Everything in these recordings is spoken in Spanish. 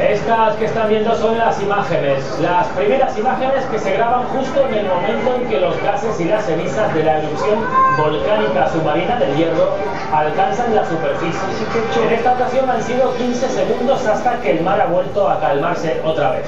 Estas que están viendo son las imágenes, las primeras imágenes que se graban justo en el momento en que los gases y las cenizas de la erupción volcánica submarina del Hierro alcanzan la superficie. En esta ocasión han sido 15 segundos hasta que el mar ha vuelto a calmarse otra vez.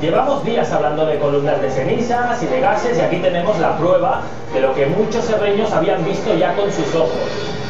Llevamos días hablando de columnas de cenizas y de gases y aquí tenemos la prueba de lo que muchos serreños habían visto ya con sus ojos.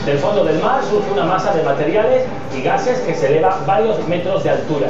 Del fondo del mar surge una masa de materiales y gases que se eleva varios metros de altura.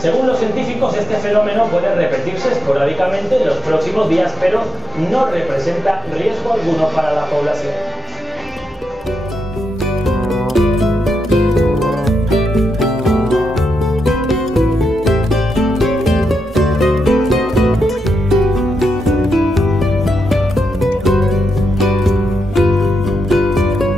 Según los científicos, este fenómeno puede repetirse esporádicamente en los próximos días, pero no representa riesgo alguno para la población.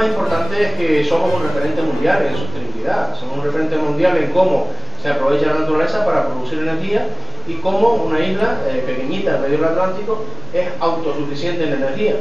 Más importante es que somos un referente mundial en sostenibilidad, somos un referente mundial en cómo se aprovecha la naturaleza para producir energía y cómo una isla eh, pequeñita en medio del Atlántico es autosuficiente en energía.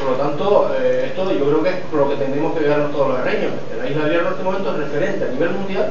Por lo tanto, eh, esto yo creo que es por lo que tenemos que quedarnos todos los herreños. La isla de Hierro en este momento es referente a nivel mundial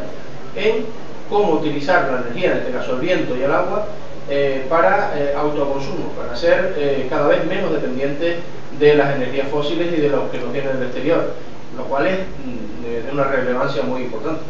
en cómo utilizar la energía, en este caso el viento y el agua, eh, para autoconsumo, para ser cada vez menos dependientes de las energías fósiles y de los que nos vienen del exterior, lo cual es mm, de una relevancia muy importante.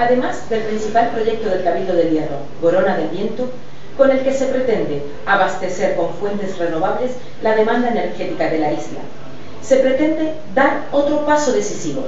Además del principal proyecto del Cabildo del Hierro, Gorona del Viento, con el que se pretende abastecer con fuentes renovables la demanda energética de la isla. Se pretende dar otro paso decisivo,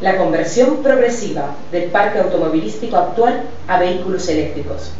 la conversión progresiva del parque automovilístico actual a vehículos eléctricos,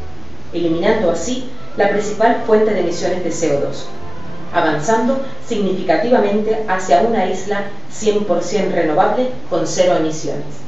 eliminando así la principal fuente de emisiones de CO2, avanzando significativamente hacia una isla 100% renovable con cero emisiones.